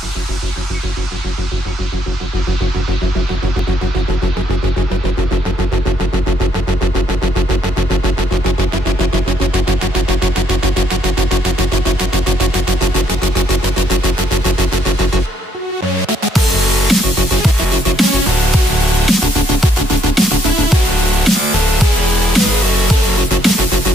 Peace.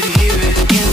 could hear it again.